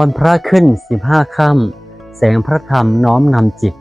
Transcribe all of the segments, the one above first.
วันพระขึ้นสิบห้าค่ำแสงพระธรรมน้อมนำจิต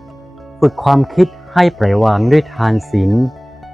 ฝึกความคิดให้ปล่อยวางด้วยทานศีล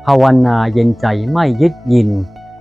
ภาวนาเย็นใจไม่ยึดยิน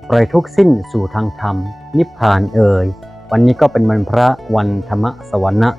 ปล่อยทุกสิ้นสู่ทางธรรม นิพพานเอ่ย วันนี้ก็เป็นวันพระวันธรรมสวรรค์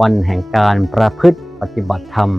วันแห่งการประพฤติปฏิบัติธรรม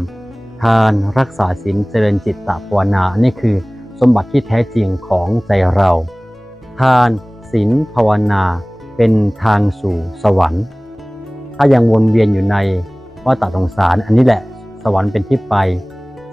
ทานรักษาศีลเจริญจิตตภาวนา นี่คือสมบัติที่แท้จริงของใจเรา ทานศีลภาวนาเป็นทางสู่สวรรค์ ถ้ายังวนเวียนอยู่ในวัฏฏสงสาร อันนี้แหละสวรรค์เป็นที่ไป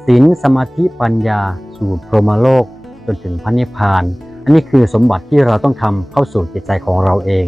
ศีลสมาธิปัญญาสู่พรหมโลกจนถึงพระนิพพาน อันนี้คือสมบัติที่เราต้องทำเข้าสู่จิตใจของเราเอง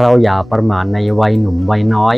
เราอย่าประมาทในวัยหนุ่มวัยน้อย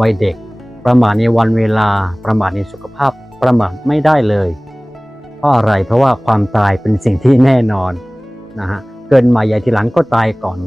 วัยเด็ก ประมาทในวันเวลา ประมาทในสุขภาพ ประมาทไม่ได้เลยเพราะอะไรเพราะว่าความตายเป็นสิ่งที่แน่นอนนะฮะเกิดมาใหญ่ทีหลังก็ตายก่อน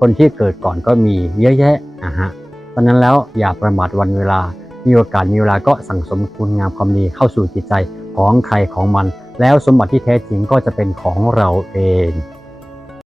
คนที่เกิดก่อนก็มีเยอะแยะนะฮะ เพราะนั้นแล้วอย่าประมาทวันเวลา มีโอกาสมีเวลาก็สั่งสมคุณงามความดีเข้าสู่จิตใจของใครของมัน แล้วสมบัติที่แท้จริงก็จะเป็นของเราเอง